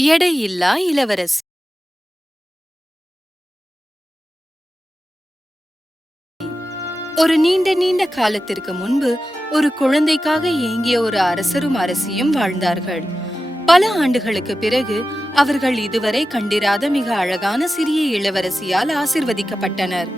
எடையில்லா இளவரசி. ஒரு நீண்ட நீண்ட காலத்திற்கு முன்பு ஒரு குழந்தைக்காக ஏங்கிய ஒரு அரசரும் அரசியும் வாழ்ந்தார்கள். பல ஆண்டுகளுக்கு பிறகு அவர்கள் இதுவரை கண்டிராத மிக அழகான சிறிய இளவரசியால் ஆசிர்வதிக்கப்பட்டனர்.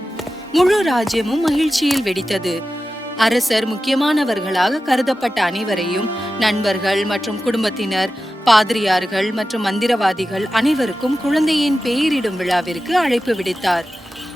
முழு ராஜ்யமும் மகிழ்ச்சியில் வெடித்தது. அரசர் முக்கியமானவர்களாக கருதப்பட்ட அனைவரையும் நண்பர்கள் மற்றும் குடும்பத்தினர் பாதிரியார்கள் மற்றும் மந்திரவாதிகள் அனைவருக்கும் குழந்தையின் பெயரிடும் விழாவிற்கு அழைப்பு விடுத்தார்.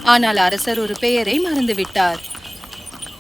ஆனால் அரசர் ஒரு பெயரை மறந்துவிட்டார்.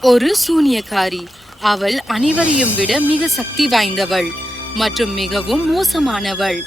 ஒரு சூனியக்காரி. அவள் அனைவரையும் விட மிக சக்தி வாய்ந்தவள் மற்றும் மிகவும் மோசமானவள்.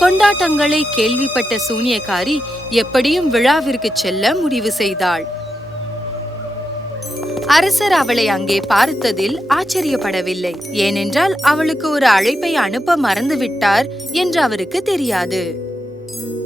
கொண்டாட்டங்களை கேள்விப்பட்ட சூனியக்காரி எப்படியும் விழாவிற்கு செல்ல முடிவு செய்தாள். அரசர் அவளை அங்கே பார்த்ததில் ஆச்சரியப்படவில்லை. ஏனென்றால் அவளுக்கு ஒரு அழைப்பை அனுப்ப மறந்துவிட்டார் என்று அவருக்கு தெரியாது.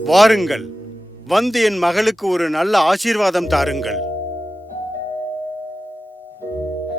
வாருங்கள். வந்து என் மகளுக்கு ஒரு நல்ல ஆசீர்வாதம் தாருங்கள்.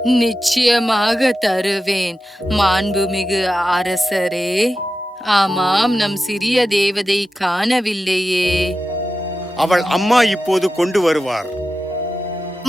நிச்சயமாக தருவேன் மாண்புமிகு அரசரே. ஆமாம் நம் சிறிய தேவதை காணவில்லையே. அவள் அம்மா இப்போது கொண்டு வருவார்.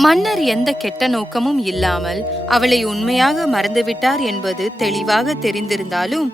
மன்னர் எந்த கெட்ட நோக்கமும் இல்லாமல் அவளை உண்மையாக மறந்துவிட்டார் என்பது தெளிவாக தெரிந்திருந்தாலும்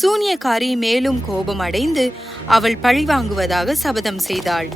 சூனியக்காரி மேலும் கோபம் அடைந்து அவள் பழிவாங்குவதாக சபதம் செய்தாள்.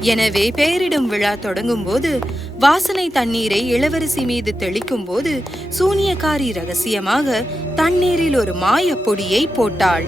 எனவே பெயரிடும் விழா தொடங்கும் போது வாசனை தண்ணீரை இளவரசி மீது தெளிக்கும் போது சூனியக்காரி ரகசியமாக தண்ணீரில் ஒரு மாயப்பொடியை போட்டாள்.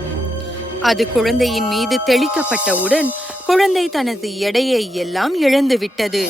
அது குழந்தையின் மீது தெளிக்கப்பட்டவுடன் குழந்தை தனது எடையை எல்லாம் இழந்துவிட்டது.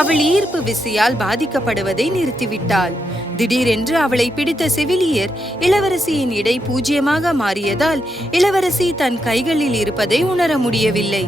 அவள் ஈர்ப்பு விசையால் பாதிக்கப்படுவதை நிறுத்திவிட்டாள். திடீரென்று அவளை பிடித்த செவிலியர் இளவரசியின் இடை பூஜ்யமாக மாறியதால் இளவரசி தன் கைகளில் இருப்பதை உணர முடியவில்லை.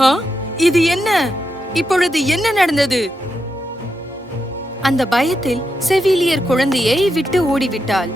ஆ இது என்ன? இப்பொழுது என்ன நடந்தது? அந்த பயத்தில் செவிலியர் குழந்தையை விட்டு ஓடிவிட்டாள்.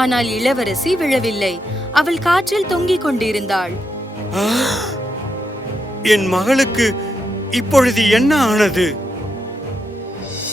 ஆனால் இளவரசி விழவில்லை. அவள் காற்றில் தொங்கிக் கொண்டிருந்தாள். என் மகளுக்கு இப்பொழுது என்ன ஆனது?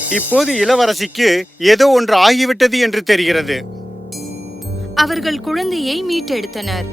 இப்போது இளவரசிக்கு ஏதோ ஒன்று ஆகிவிட்டது என்று தெரிகிறது. அவர்கள் குழந்தையை மீட்டெடுத்தனர்.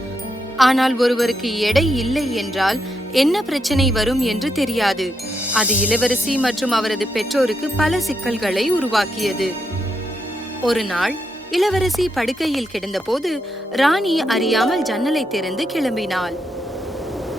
ஆனால் ஒருவருக்கு எடை இல்லை என்றால் என்ன பிரச்சனை வரும் என்று தெரியாது. அது இளவரசி மற்றும் அவரது பெற்றோருக்கு பல சிக்கல்களை உருவாக்கியது. ஒரு நாள் இளவரசி படுக்கையில் கிடந்தபோது ராணி அறியாமல் ஜன்னலை திறந்து கிளம்பினாள்.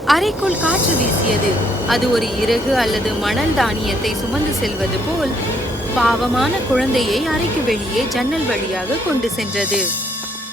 அறைக்குள் காற்று வீசியது. அது ஒரு இறகு அல்லது மணல் தானியத்தை சுமந்து செல்வது போல் பாவமான குழந்தையை அறைக்கு வெளியே ஜன்னல் வழியாக கொண்டு சென்றது.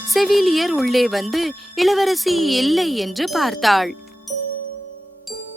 செவிலியர் உள்ளே வந்து இளவரசி இல்லை என்று பார்த்தாள்.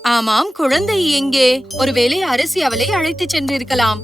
ஆமாம் குழந்தை எங்கே? ஒருவேளை அரசி அவளை அழைத்துச் சென்றிருக்கலாம்.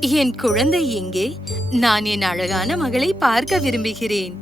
என் குழந்தை எங்கே? நான் என் அழகான மகளை பார்க்க விரும்புகிறேன்.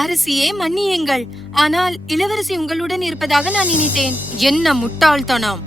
அரசியே மன்னியுங்கள். ஆனால் இளவரசி உங்களுடன் இருப்பதாக நான் நினைத்தேன். என்ன முட்டாள்தனம்.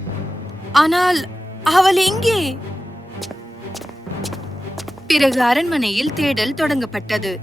ஆனால் அவள் எங்கே? பிறகு அரண்மனையில் தேடல் தொடங்கப்பட்டது.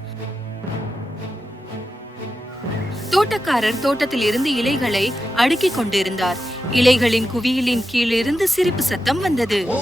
தோட்டக்காரர் தோட்டத்தில் இருந்து இலைகளை அடுக்கிக் கொண்டிருந்தார். இலைகளின் குவியலின் கீழிருந்து சிரிப்பு சத்தம் வந்தது.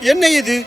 என்ன இது?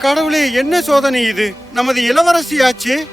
கடவுளே என்ன சோதனை இது? நமது இளவரசி ஆச்சு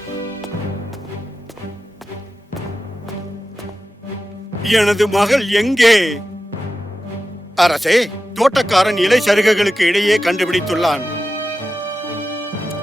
எனது மகள் எங்கே? அரசே தோட்டக்காரன் இலை சருகுகளுக்கு இடையே கண்டுபிடித்துள்ளான்.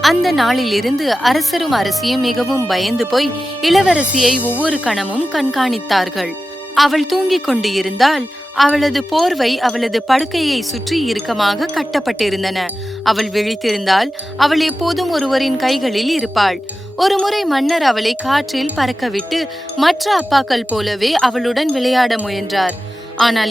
அந்த நாளிலிருந்து அரசரும் அரசியும் மிகவும் பயந்து போய் இளவரசியை ஒவ்வொரு கணமும் கண்காணித்தார்கள். அவள் தூங்கிக் கொண்டு இருந்தால் அவளது போர்வை அவளது படுக்கையை சுற்றி இறுக்கமாக கட்டப்பட்டிருந்தன. அவள் விழித்திருந்தால் அவள் எப்போதும் ஒருவரின் கைகளில் இருப்பாள். ஒருமுறை மன்னர் அவளை காற்றில் பறக்கவிட்டு மற்ற அப்பாக்கள் போலவே அவளுடன் விளையாட முயன்றார். ஆனால்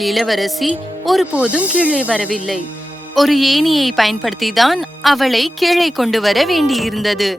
இளவரசி ஒருபோதும் கீழே வரவில்லை. ஒரு ஏணியை பயன்படுத்திதான் அவளை கீழே கொண்டு வர வேண்டியிருந்தது.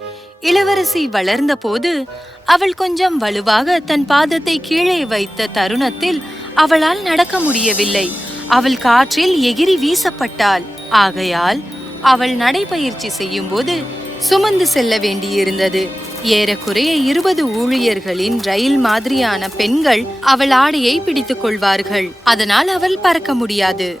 இளவரசி வளர்ந்தபோது அவள் கொஞ்சம் வலுவாக தன் பாதத்தை கீழே வைத்த தருணத்தில் அவளால் நடக்க முடியவில்லை. அவள் காற்றில் எகிரி வீசப்பட்டாள். ஆகையால் அவள் நடைபயிற்சி செய்யும்போது சுமந்து செல்ல வேண்டியிருந்தது. ஏறக்குறைய இருபது ஊழியர்களின் ரயில் மாதிரியான பெண்கள் அவள் ஆடையை பிடித்துக் கொள்வார்கள். அதனால் அவள் பறக்க முடியாது.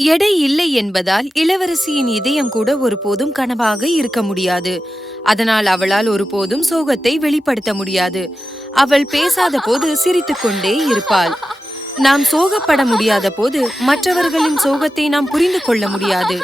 எடை இல்லை என்பதால் இளவரசியின் இதயம் கூட ஒருபோதும் கனவாக இருக்க முடியாது. அதனால் அவளால் ஒருபோதும் சோகத்தை வெளிப்படுத்த முடியாது. அவள் பேசாத போது சிரித்துக்கொண்டே இருப்பாள். நாம் சோகப்பட முடியாத போது மற்றவர்களின் சோகத்தை நாம் புரிந்து கொள்ள முடியாது.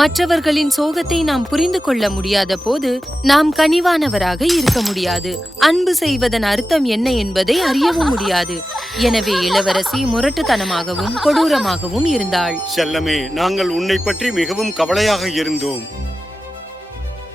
மற்றவர்களின் சோகத்தை நாம் புரிந்து கொள்ள முடியாத போது நாம் கனிவானவராக இருக்க முடியாது. அன்பு செய்வதன் அர்த்தம் என்ன என்பதை அறியவும் முடியாது. எனவே இளவரசி முரட்டுத்தனமாகவும் கொடூரமாகவும் இருந்தாள். செல்லமே நாங்கள் உன்னை பற்றி மிகவும் கவலையாக இருந்தோம்.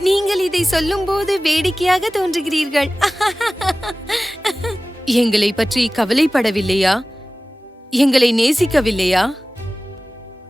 நீங்கள் இதை சொல்லும்போது வேடிக்கையாக தோன்றுகிறீர்கள். எங்களை பற்றி கவலைப்படவில்லையா? எங்களை நேசிக்கவில்லையா?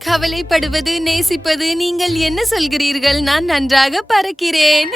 கவலைப்படுவது நேசிப்பது நீங்கள் என்ன சொல்கிறீர்கள்? நான் நன்றாக பறக்கிறேன்.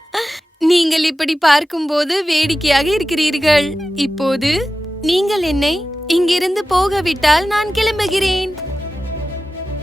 நீங்கள் இப்படி பார்க்கும்போது வேடிக்கையாக இருக்கிறீர்கள். இப்போது நீங்கள் என்னை இங்கிருந்து போகவிட்டால் நான் கிளம்புகிறேன்.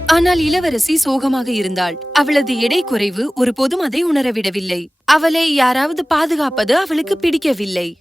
ஆனால் இளவரசி சோகமாக இருந்தாள். அவளது எடை குறைவு ஒருபோதும் அதை உணரவிடவில்லை. அவளை யாராவது பாதுகாப்பது அவளுக்கு பிடிக்கவில்லை.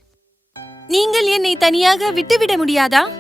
நீங்கள் என்னை தனியாக விட்டுவிட முடியாதா?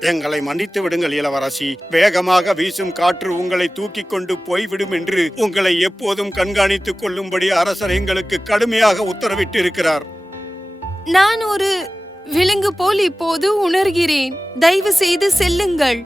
எங்களை மன்னித்து விடுங்கள் இளவரசி. வேகமாக வீசும் காற்று உங்களை தூக்கி கொண்டு போய்விடும் என்று உங்களை எப்போதும் கண்காணித்துக் கொள்ளும்படி அரசர் எங்களுக்கு கடுமையாக உத்தரவிட்டு இருக்கிறார் நான் ஒரு விலங்கு போல் இப்போது உணர்கிறேன். தயவு செய்து செல்லுங்கள்.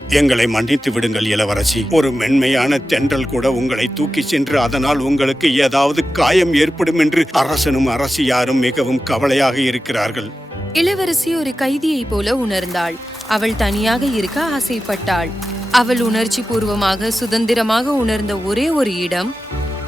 எங்களை மன்னித்து விடுங்கள் இளவரசி. ஒரு மென்மையான தென்றல் கூட உங்களை தூக்கி சென்று அதனால் உங்களுக்கு ஏதாவது காயம் ஏற்படும் என்று அரசனும் அரசியாரும் மிகவும் கவலையாக இருக்கிறார்கள். இளவரசி ஒரு கைதியைப் போல உணர்ந்தாள். அவள் தனியாக இருக்க ஆசைப்பட்டாள். அவள் உணர்ச்சி பூர்வமாக சுதந்திரமாக உணர்ந்த ஒரே ஒரு இடம்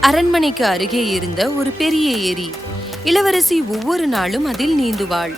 அரண்மனைக்கு அருகே இருந்த ஒரு பெரிய ஏரி. இளவரசி ஒவ்வொரு நாளும் அதில் நீந்துவாள்.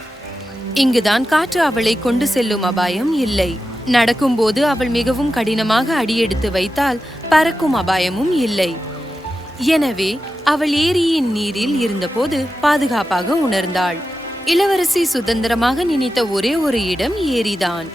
இங்குதான் காற்று அவளை கொண்டு செல்லும் அபாயம் இல்லை. நடக்கும்போது அவள் மிகவும் கடினமாக அடியெடுத்து வைத்தால் பறக்கும் அபாயமும் இல்லை. எனவே அவள் ஏரியின் நீரில் இருந்தபோது பாதுகாப்பாக உணர்ந்தாள். இளவரசி சுதந்திரமாக நினைத்த ஒரே ஒரு இடம் ஏரிதான்.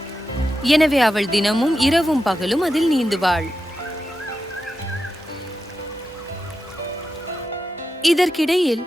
எனவே அவள் தினமும் இரவும் பகலும் அதில் நீந்துவாள். இதற்கிடையில்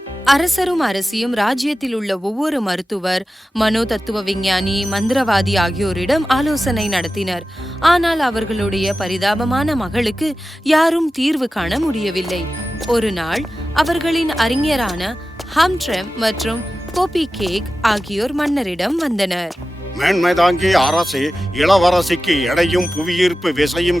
அரசரும் அரசியும் ராஜ்யத்தில் உள்ள ஒவ்வொரு மருத்துவர் மனோதத்துவ விஞ்ஞானி மந்திரவாதி ஆகியோரிடம் ஆலோசனை நடத்தினர். ஆனால் அவர்களுடைய பரிதாபமான மகளுக்கு யாரும் தீர்வு காண முடியவில்லை. ஒரு நாள் அவர்களின் அறிஞரான ஹம்ட்ரெம் மற்றும் கோபி கேக் ஆகியோர் மன்னரிடம் வந்தனர். மேன்மை தாங்கிய அரசே இளவரசிக்கு எடையும் புவியீர்ப்பு விசையும்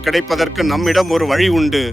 கிடைப்பதற்கு நம்மிடம் ஒரு வழி உண்டு.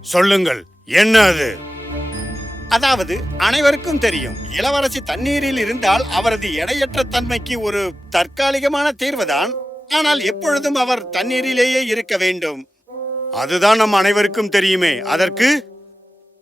சொல்லுங்கள் என்ன அது? அதாவது அனைவருக்கும் தெரியும் இளவரசி தண்ணீரில் இருந்தால் அவரது எடையற்ற தன்மைக்கு ஒரு தற்காலிகமான தீர்வுதான். ஆனால் எப்பொழுதும் அவர் தண்ணீரிலேயே இருக்க வேண்டும். அதுதான் நம் அனைவருக்கும் தெரியுமே. அதற்கு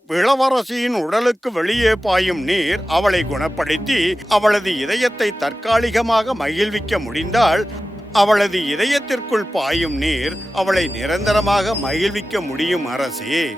இளவரசியின் உடலுக்கு வெளியே பாயும் நீர் அவளை குணப்படுத்தி அவளது இதயத்தை தற்காலிகமாக மகிழ்விக்க முடிந்தால் அவளது இதயத்திற்குள் பாயும் நீர் அவளை நிரந்தரமாக மகிழ்விக்க முடியும் அரசே.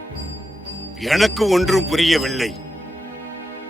எனக்கு ஒன்றும் புரியவில்லை.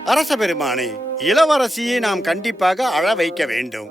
அரச பெருமானே இளவரசியை நாம் கண்டிப்பாக அழ வைக்க வேண்டும்.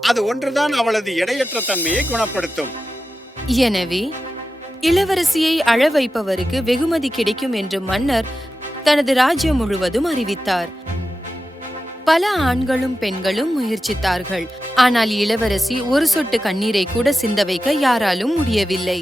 அது ஒன்றுதான் அவளது எடையற்ற தன்மையை குணப்படுத்தும். எனவே இளவரசியை அழ வைப்பவருக்கு வெகுமதி கிடைக்கும் என்று மன்னர் தனது ராஜ்யம் முழுவதும் அறிவித்தார். பல ஆண்களும் பெண்களும் முயற்சித்தார்கள். ஆனால் இளவரசி ஒரு சொட்டு கண்ணீரை கூட சிந்த வைக்க யாராலும் முடியவில்லை.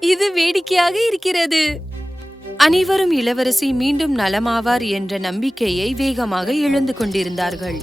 இது வேடிக்கையாக இருக்கிறது. அனைவரும் இளவரசி மீண்டும் நலமாவார் என்ற நம்பிக்கையை வேகமாக எழுந்து கொண்டிருந்தார்கள்.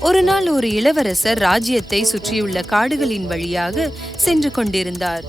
ஒரு நாள் ஒரு இளவரசர் ராஜ்யத்தை சுற்றியுள்ள காடுகளின் வழியாக சென்று கொண்டிருந்தார்.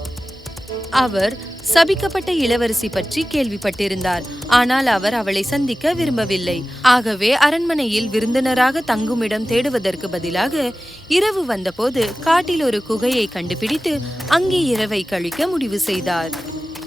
அவர் சபிக்கப்பட்ட இளவரசி பற்றி கேள்விப்பட்டிருந்தார். ஆனால் அவர் அவளை சந்திக்க விரும்பவில்லை. ஆகவே அரண்மனையில் விருந்தினராக தங்குமிடம் தேடுவதற்கு பதிலாக இரவு வந்தபோது காட்டில் ஒரு குகையை கண்டுபிடித்து அங்கே இரவை கழிக்க முடிவு செய்தார்.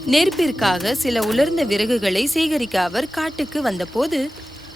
நெருப்பிற்காக சில உலர்ந்த விறகுகளை சேகரிக்க அவர் காட்டுக்கு வந்தபோது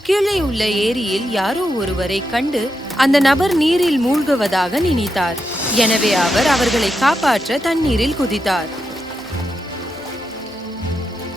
கீழே உள்ள ஏரியில் யாரோ ஒருவரை கண்டு அந்த நபர் நீரில் மூழ்குவதாக நினைத்தார். எனவே அவர் அவர்களை காப்பாற்ற தண்ணீரில் குதித்தார்.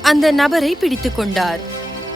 அந்த நபரை பிடித்து கொண்டார்.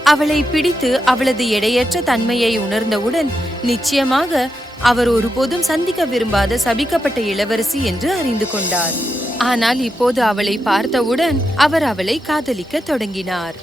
அவளை பிடித்து அவளது எடையற்ற தன்மையை உணர்ந்தவுடன் நிச்சயமாக அவர் ஒருபோதும் சந்திக்க விரும்பாத சபிக்கப்பட்ட இளவரசி என்று அறிந்து கொண்டார். ஆனால் இப்போது அவளை பார்த்தவுடன் அவர் அவளை காதலிக்க தொடங்கினார்.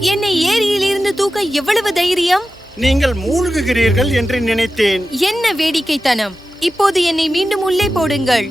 என்னை ஏரியிலிருந்து தூக்க எவ்வளவு தைரியம்? நீங்கள் மூழ்குகிறீர்கள் என்று நினைத்தேன். என்ன வேடிக்கைத்தனம்? இப்போது என்னை மீண்டும் உள்ளே போடுங்கள்.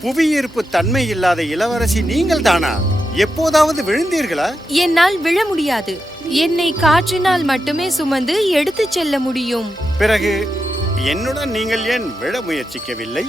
புவியீர்ப்பு தன்மை இல்லாத இளவரசி நீங்கள் தானா எப்போதாவது விழுந்தீர்களா? என்னால் விழ முடியாது. என்னை காற்றினால் மட்டுமே சுமந்து எடுத்துச் செல்ல முடியும். பிறகு என்னுடன் நீங்கள் ஏன் விழ முயற்சிக்கவில்லை?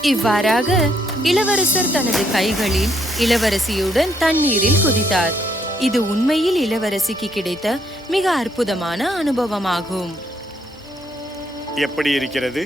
இவ்வாறாக இளவரசர் தனது கைகளில் இளவரசியுடன் தண்ணீரில் குதித்தார். இது உண்மையில் இளவரசிக்கு கிடைத்த மிக அற்புதமான அனுபவமாகும். எப்படி இருக்கிறது?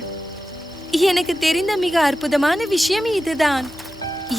எனக்கு தெரிந்த மிக அற்புதமான விஷயம் இதுதான்.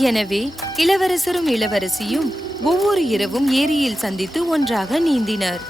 எனவே இளவரசரும் இளவரசியும் ஒவ்வொரு இரவும் ஏரியில் சந்தித்து ஒன்றாக நீந்தினர்.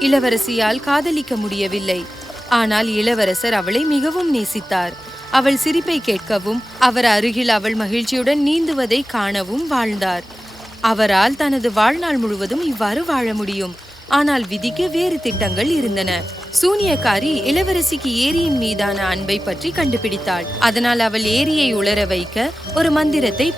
இளவரசியால் காதலிக்க முடியவில்லை. ஆனால் இளவரசர் அவளை மிகவும் நேசித்தார். அவள் சிரிப்பை கேட்கவும் அவர் அருகில் அவள் மகிழ்ச்சியுடன் நீந்துவதை காணவும் வாழ்ந்தார். அவரால் தனது வாழ்நாள் முழுவதும் இவ்வாறு வாழ முடியும். ஆனால் விதிக்கு வேறு திட்டங்கள் இருந்தன. சூனியக்காரி இளவரசிக்கு ஏரியின் மீதான அன்பை பற்றி கண்டுபிடித்தாள். அதனால் அவள் ஏரியை உலர வைக்க ஒரு மந்திரத்தை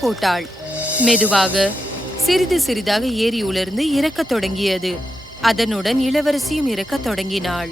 போட்டாள். மெதுவாக சிறிது சிறிதாக ஏரி உலர்ந்து இறக்கத் தொடங்கியது. அதனுடன் இளவரசியும் இறக்கத் தொடங்கினாள்.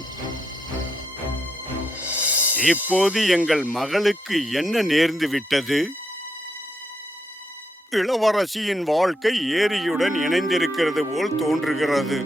இப்போது எங்கள் மகளுக்கு என்ன நேர்ந்து விட்டது? இளவரசியின் வாழ்க்கை ஏரியுடன் இணைந்திருக்கிறது போல் தோன்றுகிறது.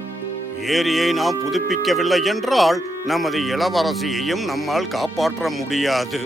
ஏரியை நாம் புதுப்பிக்கவில்லை என்றால் நமது இளவரசியையும் நம்மால் காப்பாற்ற முடியாது.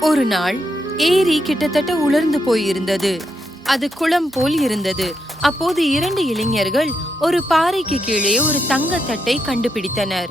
ஒரு நாள் ஏரி கிட்டத்தட்ட உலர்ந்து போயிருந்தது. அது குளம் போல் இருந்தது. அப்போது இரண்டு இளைஞர்கள் ஒரு பாறைக்கு கீழே ஒரு தங்கத்தட்டை கண்டுபிடித்தனர்.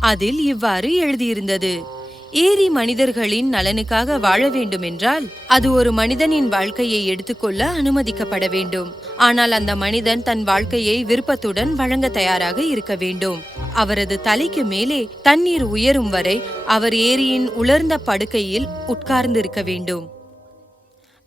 அதில் இவ்வாறு எழுதியிருந்தது. ஏரி மனிதர்களின் நலனுக்காக வாழ வேண்டும் என்றால் அது ஒரு மனிதனின் வாழ்க்கையை எடுத்துக்கொள்ள அனுமதிக்கப்பட வேண்டும். ஆனால் அந்த மனிதன் தன் வாழ்க்கையை விருப்பத்துடன் வழங்க தயாராக இருக்க வேண்டும். அவரது தலைக்கு மேலே தண்ணீர் உயரும் வரை அவர் ஏரியின் உலர்ந்த படுக்கையில் உட்கார்ந்திருக்க வேண்டும்.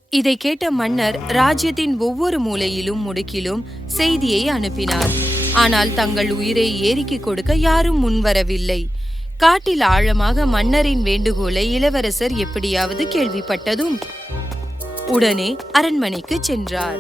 இதை கேட்ட மன்னர் ராஜ்யத்தின் ஒவ்வொரு மூலையிலும் முடுக்கிலும் செய்தியை அனுப்பினார். ஆனால் தங்கள் உயிரை ஏரிக்கு கொடுக்க யாரும் முன்வரவில்லை. காட்டில் ஆழமாக மன்னரின் வேண்டுகோளை இளவரசர் எப்படியாவது கேள்விப்பட்டதும் உடனே அரண்மனைக்கு சென்றார்.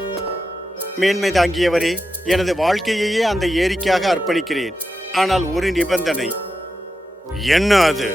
மேன்மை தாங்கியவரே எனது வாழ்க்கையையே அந்த ஏரிக்காக அர்ப்பணிக்கிறேன். ஆனால் ஒரு நிபந்தனை. என்ன அது?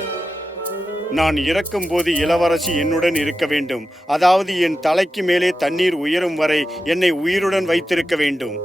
நான் இறக்கும்போது இளவரசி என்னுடன் இருக்க வேண்டும். அதாவது என் தலைக்கு மேலே தண்ணீர் உயரும் வரை என்னை உயிருடன் வைத்திருக்க வேண்டும்.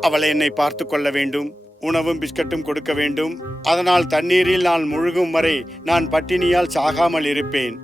அவளை என்னை பார்த்து கொள்ள வேண்டும். உணவும் பிஸ்கட்டும் கொடுக்க வேண்டும். அதனால் தண்ணீரில் நான் முழுகும் வரை நான் பட்டினியால் சாகாமல் இருப்பேன்.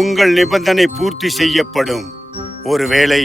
உங்கள் நிபந்தனை பூர்த்தி செய்யப்படும். ஒருவேளை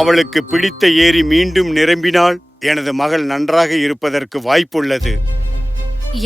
அவளுக்கு பிடித்த ஏரி மீண்டும் நிரம்பினால் எனது மகள் நன்றாக இருப்பதற்கு வாய்ப்புள்ளது.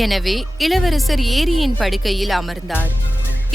எனவே இளவரசர் ஏரியின் படுக்கையில் அமர்ந்தார்.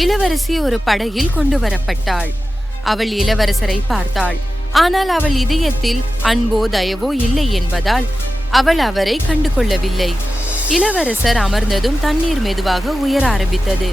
இளவரசி ஒரு படகில் கொண்டு வரப்பட்டாள். அவள் இளவரசரை பார்த்தாள். ஆனால் அவள் இதயத்தில் அன்போ தயவோ இல்லை என்பதால் அவள் அவரை கண்டு கொள்ளவில்லை இளவரசர் அமர்ந்ததும் தண்ணீர் மெதுவாக உயர ஆரம்பித்தது.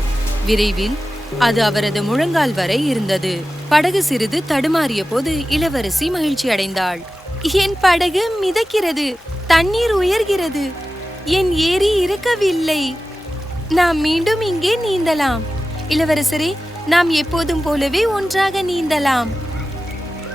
விரைவில் அது அவரது முழங்கால் வரை இருந்தது. படகு சிறிது தடுமாறிய போது இளவரசி மகிழ்ச்சி அடைந்தாள். என் படகு மிதக்கிறது தண்ணீர் உயர்கிறது. என் ஏரி இருக்கவில்லை நாம் மீண்டும் இங்கே நீந்தலாம். இளவரசரே நாம் எப்போதும் போலவே ஒன்றாக நீந்தலாம்.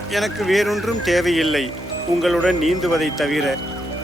எனக்கு வேறொன்றும் தேவையில்லை. உங்களுடன் நீந்துவதை தவிர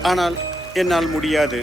ஆனால் என்னால் முடியாது.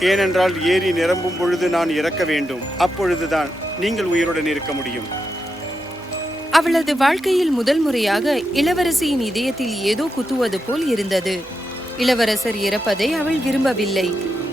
ஏனென்றால் ஏரி நிரம்பும் பொழுது நான் இறக்க வேண்டும். அப்பொழுதுதான் நீங்கள் உயிருடன் இருக்க முடியும். அவளது வாழ்க்கையில் முதல் முறையாக இளவரசியின் இதயத்தில் ஏதோ குத்துவது போல் இருந்தது. இளவரசர் இறப்பதை அவள் விரும்பவில்லை.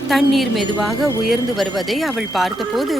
தண்ணீர் மெதுவாக உயர்ந்து வருவதை அவள் பார்த்தபோது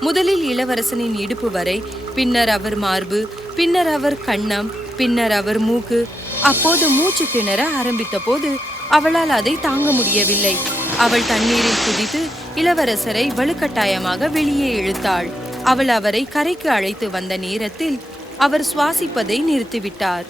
முதலில் இளவரசனின் இடுப்பு வரை பின்னர் அவர் மார்பு பின்னர் அவர் கண்ணம் பின்னர் அவர் மூக்கு அப்போது மூச்சு திணற ஆரம்பித்த போது அவளால் அதை தாங்க முடியவில்லை. அவள் தண்ணீரில் குதித்து இளவரசரை வலுக்கட்டாயமாக வெளியே இழுத்தாள். அவள் அவரை கரைக்கு அழைத்து வந்த நேரத்தில் அவர் சுவாசிப்பதை நிறுத்திவிட்டார்.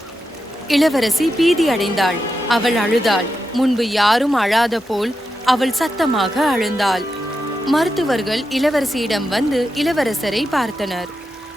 இளவரசி பீதி அடைந்தாள். அவள் அழுதாள். முன்பு யாரும் அழாத போல் அவள் சத்தமாக அழுந்தாள். மருத்துவர்கள் இளவரசியிடம் வந்து இளவரசரை பார்த்தனர்.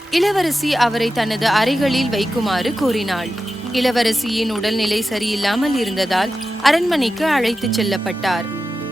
இளவரசி அவரை தனது அறைகளில் வைக்குமாறு கூறினாள். இளவரசியின் உடல்நிலை சரியில்லாமல் இருந்ததால் அரண்மனைக்கு அழைத்துச் செல்லப்பட்டார்.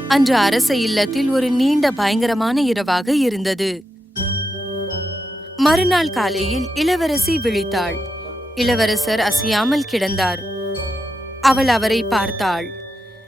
அன்று அரச இல்லத்தில் ஒரு நீண்ட பயங்கரமான இரவாக இருந்தது. மறுநாள் காலையில் இளவரசி விழித்தாள். இளவரசர் அசையாமல் கிடந்தார். அவள் அவரை பார்த்தாள்.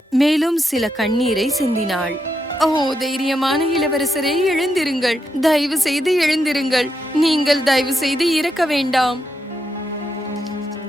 மேலும் சில கண்ணீரை சிந்தினாள். ஓ தைரியமான இளவரசரே எழுந்திருங்கள். தயவு செய்து எழுந்திருங்கள். நீங்கள் தயவு செய்து இறக்க வேண்டாம்.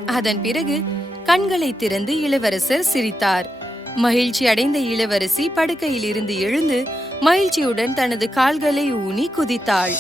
அதன் பிறகு கண்களை திறந்து இளவரசர் சிரித்தார். மகிழ்ச்சி அடைந்த இளவரசி படுக்கையில் இருந்து எழுந்து மகிழ்ச்சியுடன் தனது கால்களை ஊனி குதித்தாள்.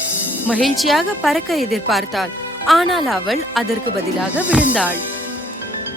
மகிழ்ச்சியாக பறக்க எதிர்பார்த்தாள். ஆனால் அவள் அதற்கு பதிலாக விழுந்தாள்.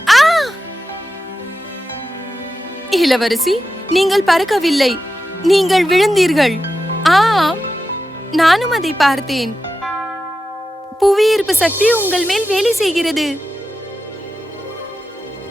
ஆ! இளவரசி நீங்கள் பறக்கவில்லை. நீங்கள் விழுந்தீர்கள். ஆம் நானும் அதை பார்த்தேன். புவியீர்ப்பு சக்தி உங்கள் மேல் வேலை செய்கிறது.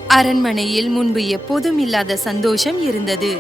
அரண்மனையில் முன்பு எப்போதும் இல்லாத சந்தோஷம் இருந்தது.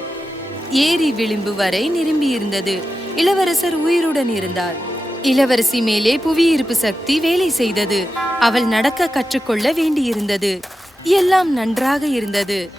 ஏரி விளிம்பு வரை நிரம்பியிருந்தது. இளவரசர் உயிருடன் இருந்தார். இளவரசி மேலே புவியீர்ப்பு சக்தி வேலை செய்தது. அவள் நடக்க கற்றுக்கொள்ள வேண்டியிருந்தது. எல்லாம் நன்றாக இருந்தது.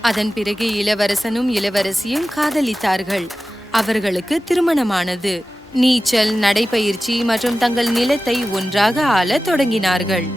அதன் பிறகு இளவரசனும் இளவரசியும் காதலித்தார்கள். அவர்களுக்கு திருமணமானது. நீச்சல் நடைப்பயிற்சி மற்றும் தங்கள் நிலத்தை ஒன்றாக ஆளத் தொடங்கினார்கள்.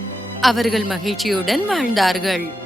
அவர்கள் மகிழ்ச்சியுடன் வாழ்ந்தார்கள்.